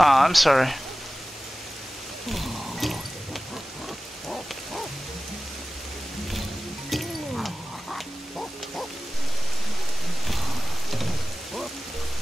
Ah, I'm sorry.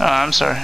Ah, I'm sorry.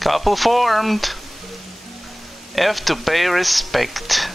Couple formed. F to pay respect.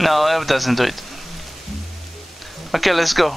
No, F doesn't do it. Okay, let's go.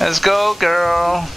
Let's go, girl.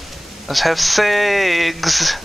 Let's have sex.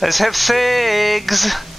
Let's have sex.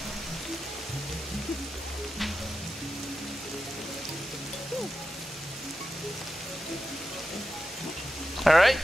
All right.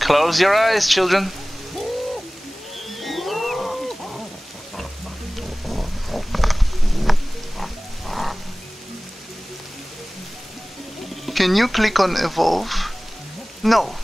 Close your eyes, children. Can you click on evolve? No,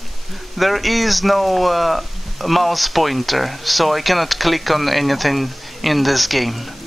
there is no uh, mouse pointer, so I cannot click on anything in this game.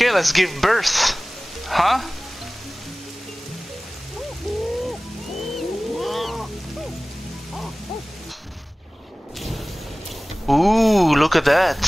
Okay, let's give birth. Huh? Ooh, look at that.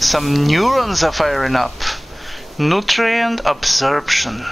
Some neurons are firing up. Nutrient absorption.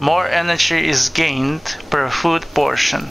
More energy is gained per food portion.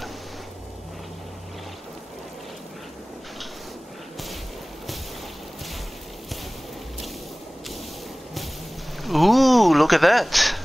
Ooh, look at that.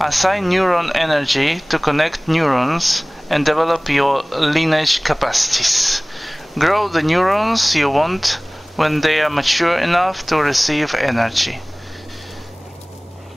Assign neuron energy to connect neurons and develop your lineage capacities. Grow the neurons you want when they are mature enough to receive energy.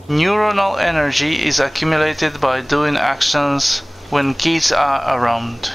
Neuronal energy is accumulated by doing actions when kids are around.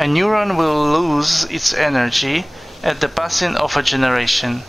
A neuron will lose its energy at the passing of a generation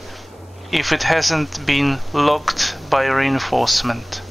if it hasn't been locked by reinforcement.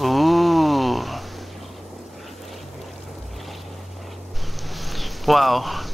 Ooh. Wow.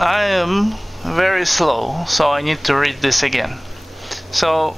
I am very slow, so I need to read this again. So,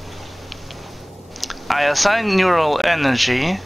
I assign neural energy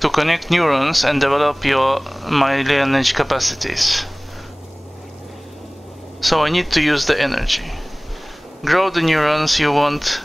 to connect neurons and develop your my lineage capacities. So I need to use the energy. Grow the neurons you want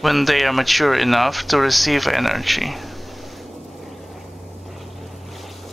when they are mature enough to receive energy.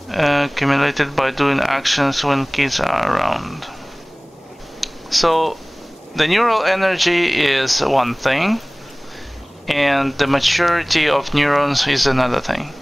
Accumulated by doing actions when kids are around. So the neural energy is one thing and the maturity of neurons is another thing.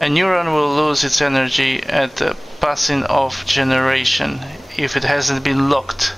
A neuron will lose its energy at the passing of generation if it hasn't been locked.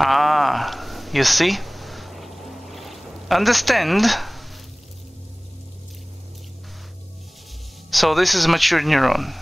Ah, you see? Understand? So this is mature neuron,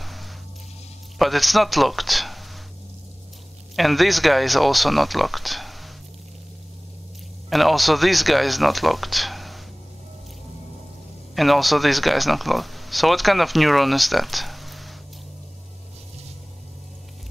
but it's not locked. And this guy is also not locked. And also this guy is not locked. And also this guy is not locked. So what kind of neuron is that?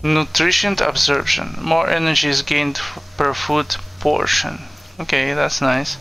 Nutrition absorption. More energy is gained per food portion. Okay, that's nice.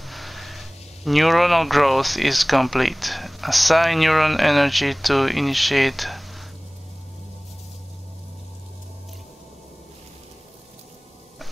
Neuronal growth is complete. Assign neuron energy to initiate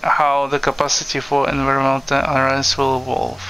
how the capacity for environmental awareness will evolve.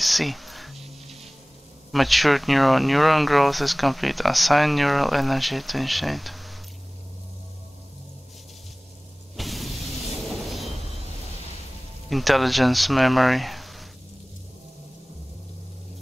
See. Matured neuron. Neuron growth is complete. Assign neural energy to initiate. Intelligence memory.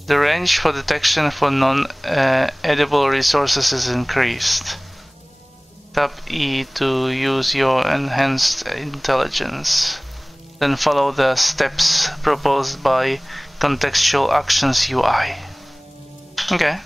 The range for detection for non-edible uh, resources is increased. Tap E to use your enhanced intelligence. Then follow the steps proposed by Contextual Actions UI. Okay.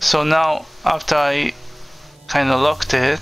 So now, after I kind of locked it,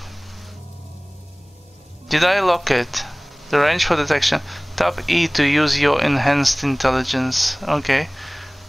did I lock it? The range for detection. Tap E to use your enhanced intelligence. Okay,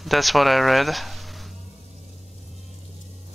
that's what I read.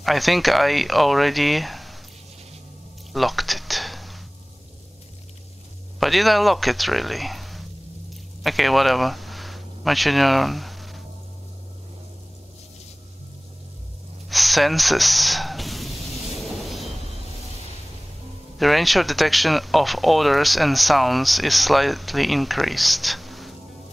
I think I already locked it. But did I lock it really? Okay, whatever. Machine neuron. Senses. The range of detection of odors and sounds is slightly increased.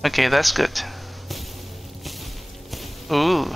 Okay, that's good. Ooh,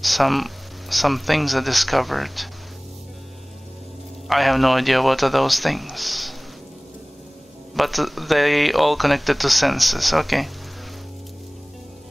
some some things are discovered. I have no idea what are those things. But they all connected to senses, okay.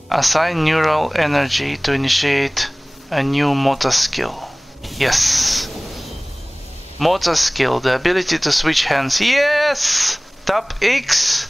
Assign neural energy to initiate a new motor skill. Yes. Motor skill, the ability to switch hands. Yes! Tap X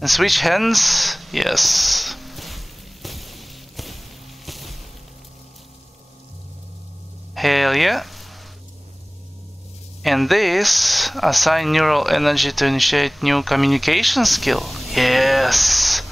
and switch hands. Yes. Hell yeah. And this, assign neural energy to initiate new communication skill. Yes.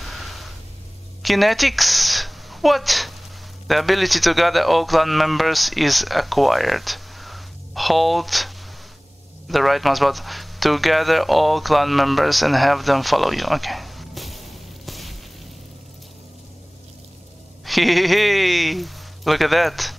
Kinesics. What? The ability to gather all clan members is acquired hold the right mouse button to gather all clan members and have them follow you. Okay. Hee Look at that.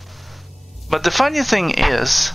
But the funny thing is,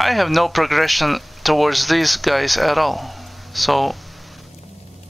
I have no progression towards these guys at all. So,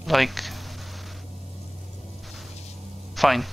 like, fine.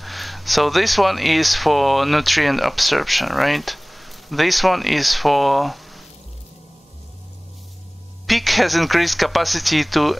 So this one is for nutrient absorption, right? This one is for Peak has increased capacity to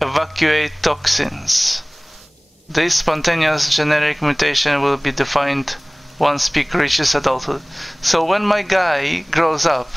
evacuate toxins. This spontaneous genetic mutation will be defined once Peak reaches adulthood. So when my guy grows up,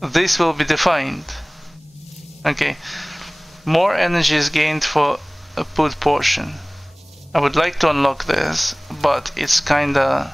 this will be defined. Okay. More energy is gained for a put portion. I would like to unlock this, but it's kinda...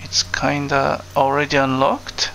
It's kinda already unlocked.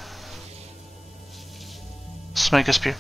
Snake Spear.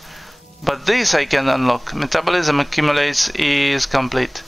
But this I can unlock. Metabolism accumulates is complete.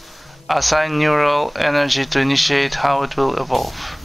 Assign neural energy to initiate how it will evolve.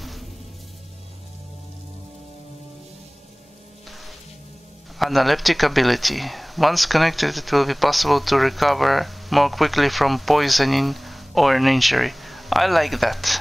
Analeptic ability. Once connected, it will be possible to recover more quickly from poisoning or an injury. I like that.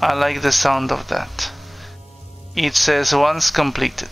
I like the sound of that. It says once completed.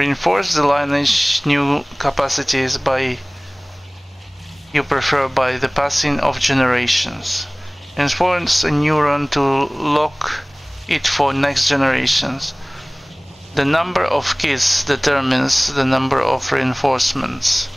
Reinforce the lineage new capacities by you prefer by the passing of generations. Enforce a neuron to lock it for next generations. The number of kids determines the number of reinforcements.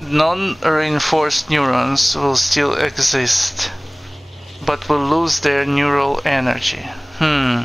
Non-reinforced neurons will still exist, but will lose their neural energy. Hmm.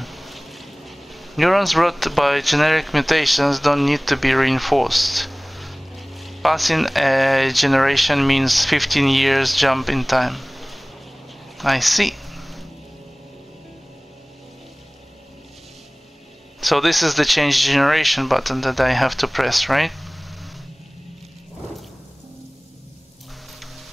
Neurons brought by generic mutations don't need to be reinforced. Passing a generation means 15 years jump in time. I see. So this is the change generation button that I have to press, right?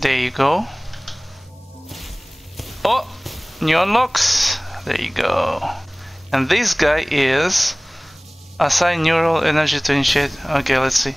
There you go. Oh, new unlocks. There you go. And this guy is Assign neural energy to initiate. Okay, let's see.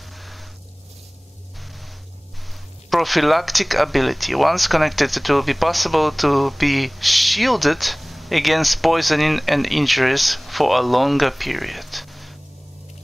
Prophylactic ability. Once connected, it will be possible to be shielded against poisoning and injuries for a longer period.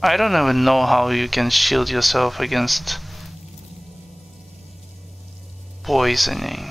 I don't even know how you can shield yourself against poisoning.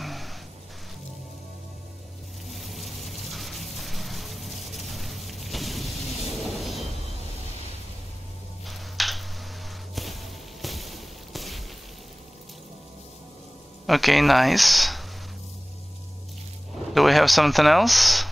Okay, nice. Do we have something else?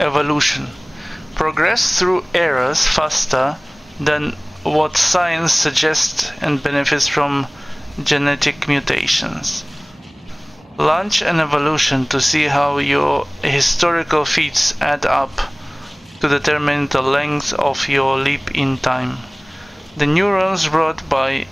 Evolution. Progress through errors faster than what science suggests and benefits from genetic mutations. Launch an evolution to see how your historical feats add up to determine the length of your leap in time. The neurons brought by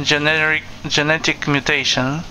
generic, genetic mutation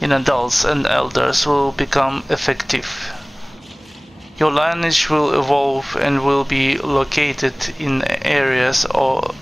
in adults and elders will become effective. Your lineage will evolve and will be located in areas or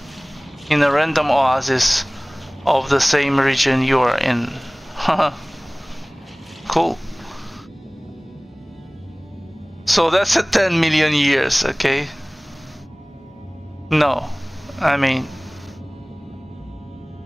in a random oasis of the same region you are in. cool. So that's a 10 million years, okay? No, I mean,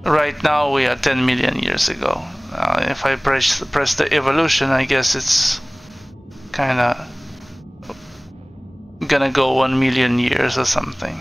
right now we are 10 million years ago. Uh, if I press, press the evolution, I guess it's kind of gonna go 1 million years or something.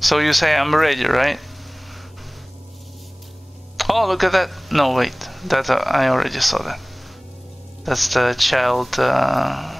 So you say I'm ready, right? Oh, look at that. No, wait. That uh, I already saw that. That's the child uh,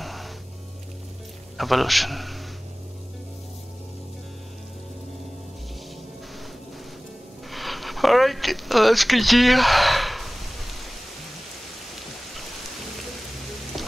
evolution. Let's continue.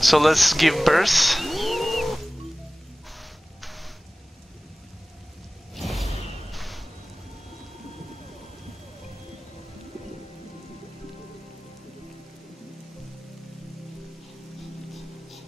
So let's give birth.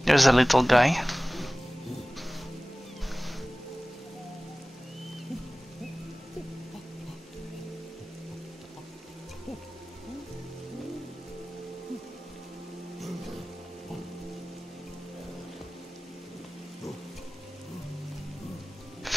There's a little guy.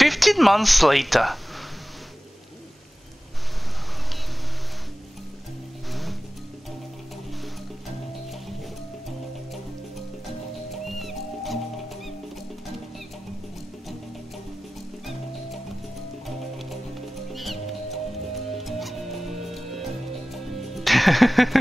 Fifteen months later.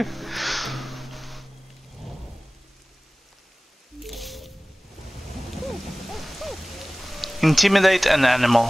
Intimidate an animal.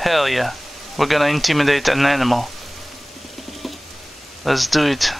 Hell yeah. We're gonna intimidate an animal. Let's do it.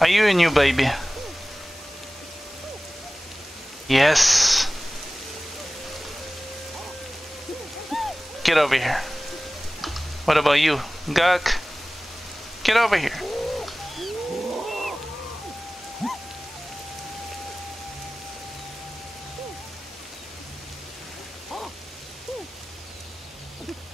Are you a new baby? Yes. Get over here. What about you? Guk? Get over here.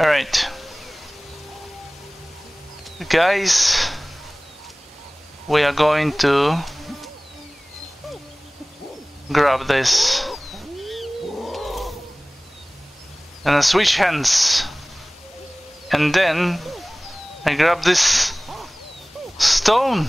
Alright. Guys, we are going to grab this and switch hands. And then I grab this stone.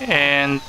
And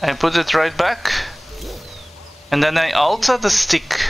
I put it right back. And then I alter the stick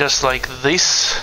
just like this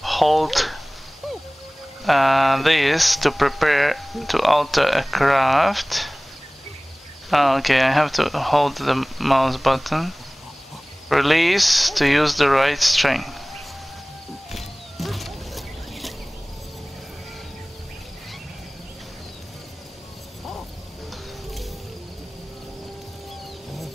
hold uh, this to prepare to alter a craft Oh, okay, I have to hold the mouse button. Release to use the right string.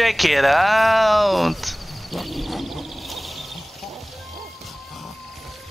Check it out!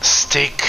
Stick.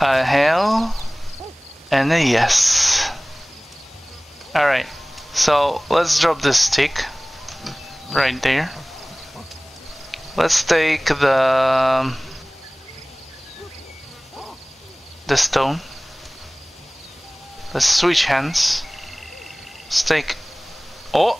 A hell? And a yes. Alright, so let's drop the stick right there. Let's take the the stone. Let's switch hands. Let's take oh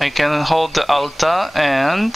I can hold the alter and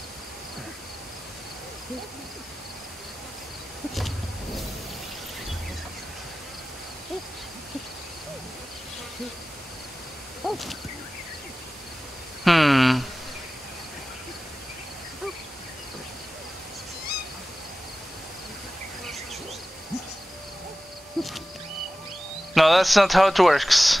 that's not how it works.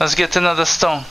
Let's get another stone.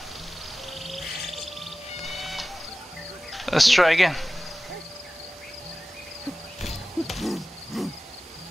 Let's try again.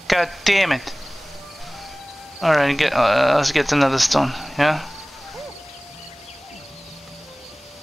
God damn it. Alright, get, uh, let's get another stone, yeah?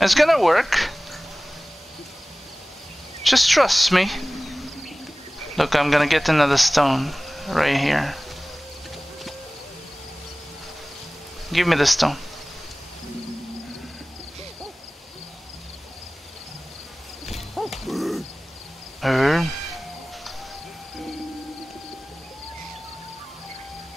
It's gonna work. Just trust me. Look, I'm gonna get another stone right here. Give me the stone. Er.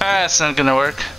That's not gonna work.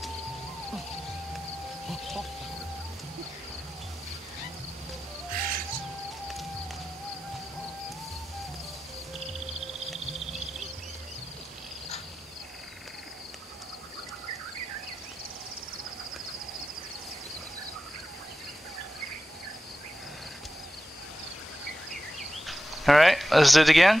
Let's do it again.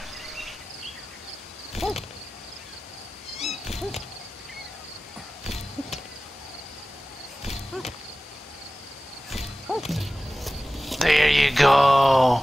There you go.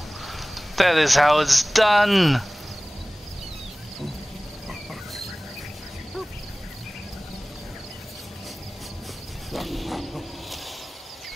That is how it's done.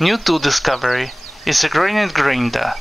New tool discovery is a granite grinder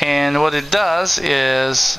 and what it does is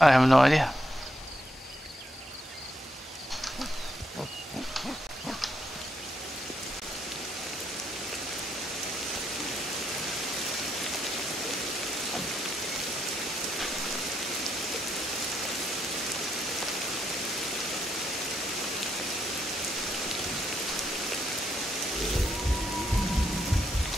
I have no idea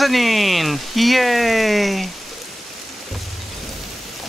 Poisoning! Yay!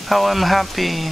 How I'm happy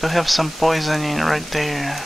to have some poisoning right there.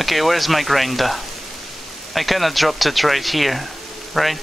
Okay, where's my grinder? I kinda dropped it right here, right?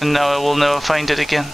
And now I will never find it again.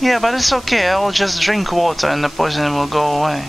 Yeah, but it's okay, I will just drink water and the poison will go away.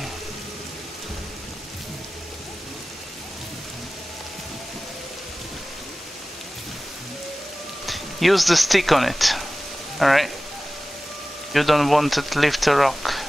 Use the stick on it, alright? You don't want it to lift a rock.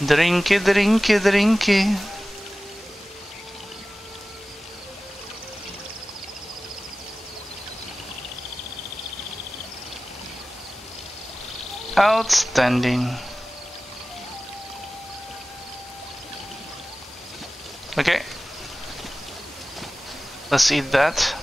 Drinky, drinky, drinky. Outstanding. Okay. Let's eat that.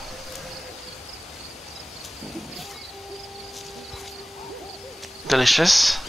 Delicious.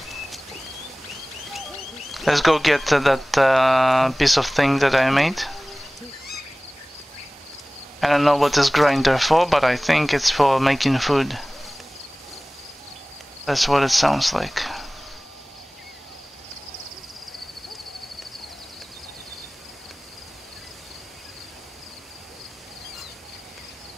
Let's go get uh, that uh, piece of thing that I made. I don't know what this grinder for, but I think it's for making food. That's what it sounds like.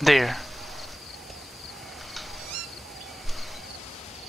There.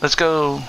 Let's go.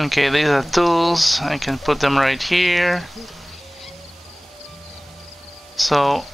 Okay, these are tools. I can put them right here. So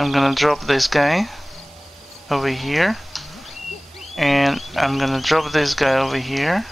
I'm gonna drop this guy over here. And I'm gonna drop this guy over here.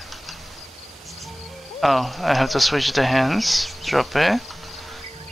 Oh, I have to switch the hands. Drop it.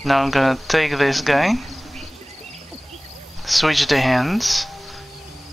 Now I'm gonna take this guy. Switch the hands.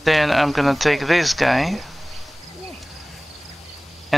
Then I'm gonna take this guy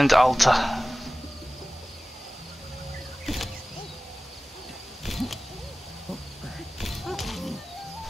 and alter.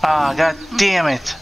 Ah, god damn it!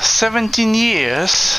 Seventeen years?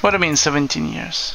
What do you mean seventeen years?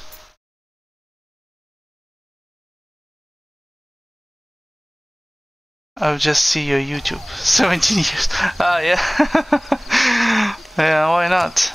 I'll just see your YouTube. 17 years. Ah, yeah. yeah, why not?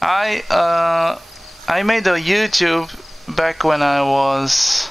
I uh, I made a YouTube back when I was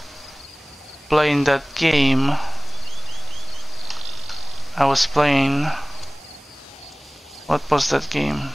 playing that game. I was playing. What was that game?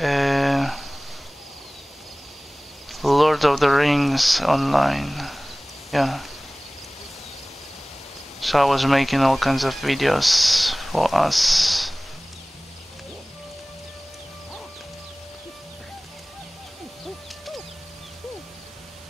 Uh, Lord of the Rings Online. Yeah. So I was making all kinds of videos for us.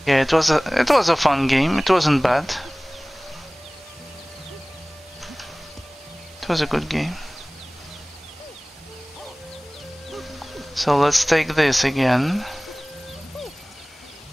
Yeah, it was a it was a fun game. It wasn't bad. It was a good game. So let's take this again.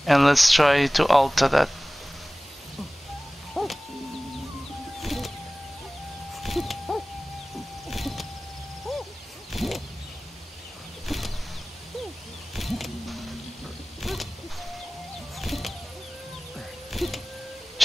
And let's try to alter that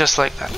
Just like that.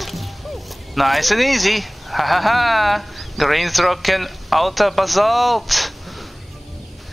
Nice and easy. Ha ha ha. Grains rock can alter basalt.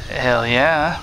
Hell yeah.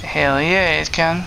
Hell yeah, it can.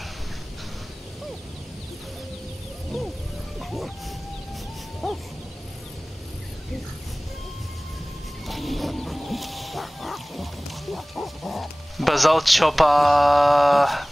Basalt chopper.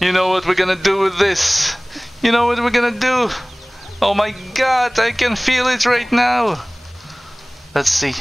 You know what we're gonna do with this? You know what we're gonna do? Oh my god, I can feel it right now. Let's see.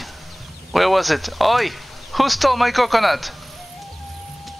Where was it? Oi! Who stole my coconut?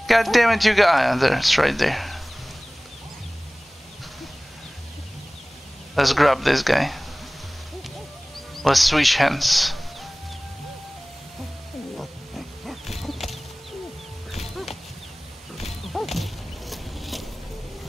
God damn it, you guys. Ah, there, it's right there. Let's grab this guy. Let's switch hands.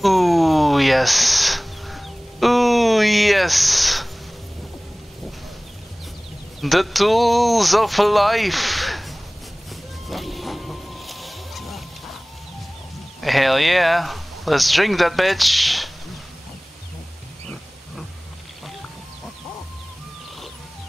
Ooh, yes. Ooh, yes. The tools of life. Hell yeah. Let's drink that bitch.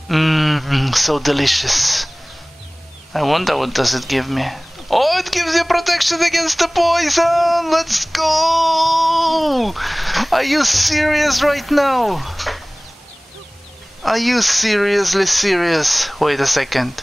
Mmm, so delicious. I wonder what does it give me. Oh, it gives you protection against the poison! Let's go! Are you serious right now? Are you seriously serious? Wait a second.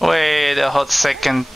Wait a hot second.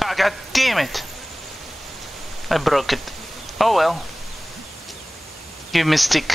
Ah, god damn it! I broke it. Oh well. Give me stick.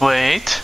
Wait.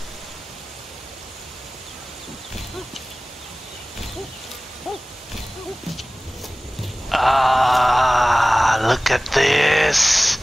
Ah, look at this.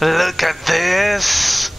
Look at this.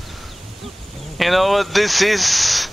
You know what this is?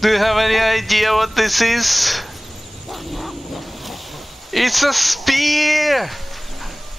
Do you have any idea what this is? It's a spear!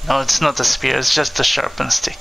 No, it's not a spear, it's just a sharpened stick.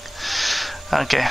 Okay.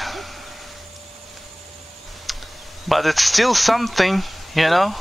But it's still something, you know?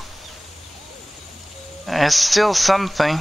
It's still something.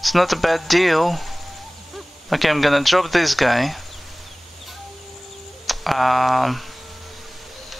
It's not a bad deal. Okay, I'm gonna drop this guy. Um,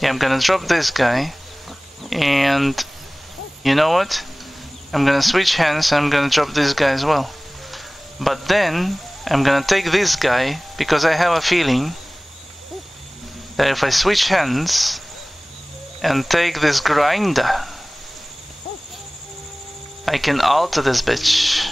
yeah, I'm gonna drop this guy. And you know what? I'm gonna switch hands and I'm gonna drop this guy as well. But then I'm gonna take this guy because I have a feeling that if I switch hands and take this grinder I can alter this bitch.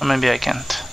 Maybe I can't.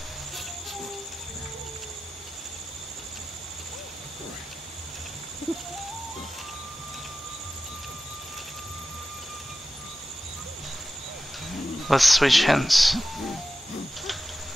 Let's switch hands.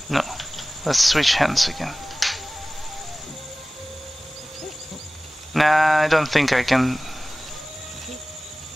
No, let's switch hands again. Nah, I don't think I can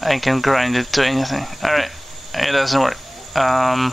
I can grind it to anything. Alright, it doesn't work. Um,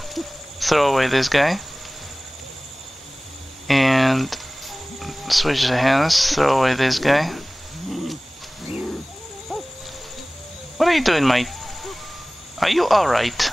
throw away this guy. And switch the hands, throw away this guy. What are you doing, mate? Are you alright?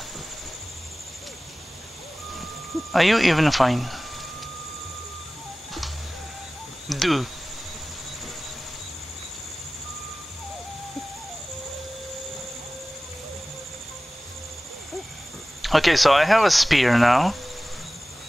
Are you even fine? Do. Okay, so I have a spear now.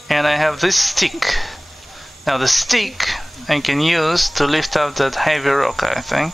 And I have this stick. Now the stick I can use to lift up that heavy rock, I think.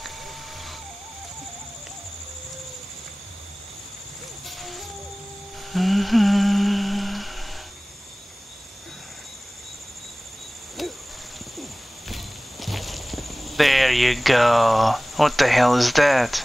You go. What the hell is that?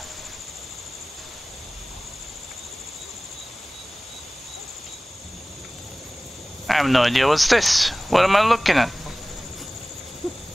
I have no idea what's this. What am I looking at?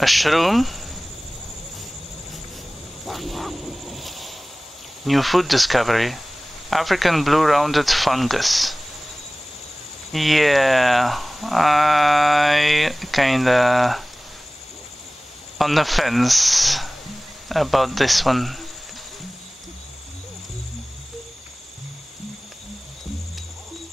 A shroom? New food discovery. African blue rounded fungus. Yeah, I kinda on the fence about this one.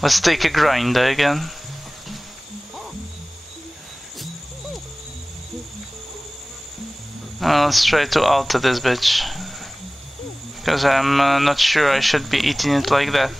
Let's take a grinder again. Uh, let's try to alter this bitch. Because I'm uh, not sure I should be eating it like that.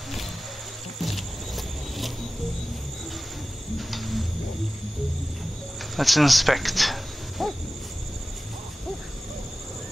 Let's inspect.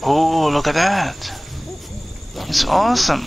Oh, look at that! It's awesome!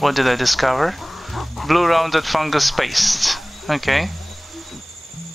What did I discover? Blue rounded fungus paste. Okay.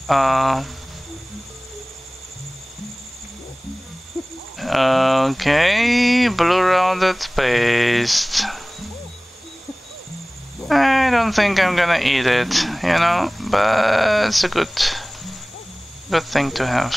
Uh, okay, blue rounded paste. I don't think I'm gonna eat it, you know, but it's a good, good thing to have.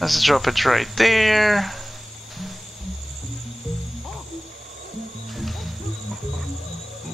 Let's drop it right there.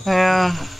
Yeah.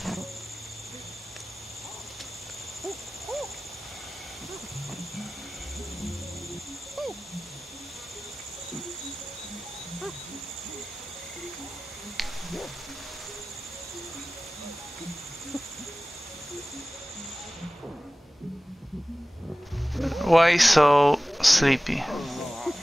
Why so sleepy?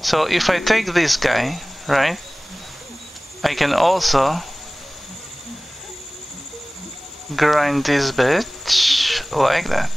So if I take this guy, right, I can also grind this bitch like that.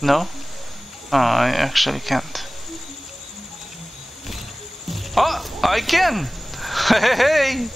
No? Oh, I actually can't. Oh, I can! Hey!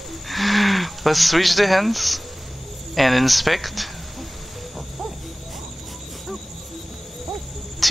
Let's switch the hands and inspect.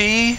T.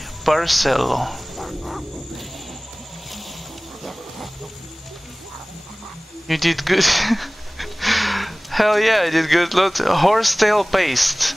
You did good. Hell yeah, I did good. Look, horsetail paste.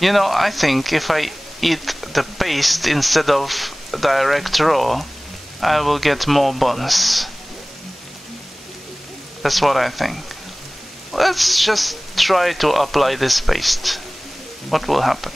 You know, I think if I eat the paste instead of direct raw, I will get more bonus. That's what I think. Let's just try to apply this paste. What will happen?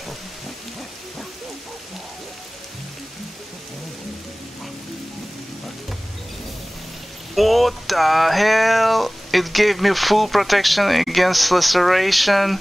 What the hell? It gave me full protection against laceration.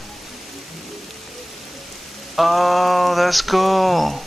Oh, that's cool.